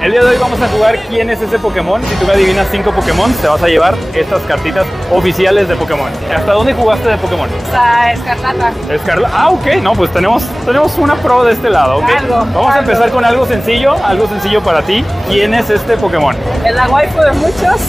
El día de hoy vamos a jugar quién es ese Pokémon. Si tú me adivinas cinco Pokémon, te vas a llevar estas cartitas oficiales de Pokémon. ¿Hasta dónde jugaste de Pokémon? Está escarlata. Escarla. Ah, ok. No, pues tenemos, tenemos una pro de este lado, ¿ok? Algo, vamos a empezar con algo sencillo, algo sencillo para ti. ¿Quién es este Pokémon? Es la waifu de muchos.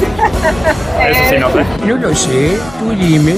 Eso sí, no sé. No lo sé, tú dime.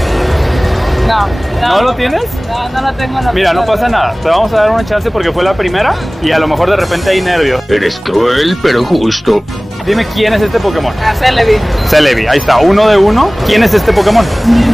No, no. ¿No lo tienes? No, no lo tengo en la Mira, no pasa nada. Te vamos a dar una chance porque fue la primera y a lo mejor de repente hay nervios. Eres cruel, pero justo. Dime quién es este Pokémon. Ah, Celebi. Celebi, ahí está, uno de uno. ¿Quién es este Pokémon?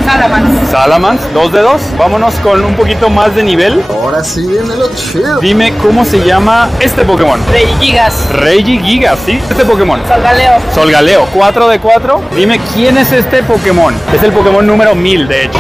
Salamence. Salamence, dos de dos. Vámonos con un poquito más de nivel. Ahora sí viene lo chido. Dime cómo se llama este Pokémon. Rey Gigas. Reggie Gigas, ¿sí? Este Pokémon. Solgaleo. Solgaleo, 4 de 4. Dime quién es este Pokémon. Es el Pokémon número 1000, de hecho.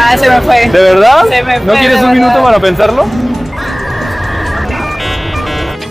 Ah, se me fue. ¿De verdad? Se me ¿No fue, quieres de un minuto para pensarlo?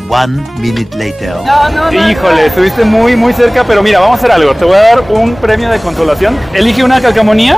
One minute later. No, no, no. Híjole, estuviste muy, muy cerca, pero mira, vamos a hacer algo. Te voy a dar un premio de consolación. Elige una calcamonía.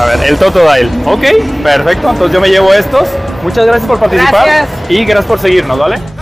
A ver, el Totodile. Ok, perfecto. Entonces yo me llevo estos. Muchas gracias por participar. Gracias. Y gracias por seguirnos, ¿vale?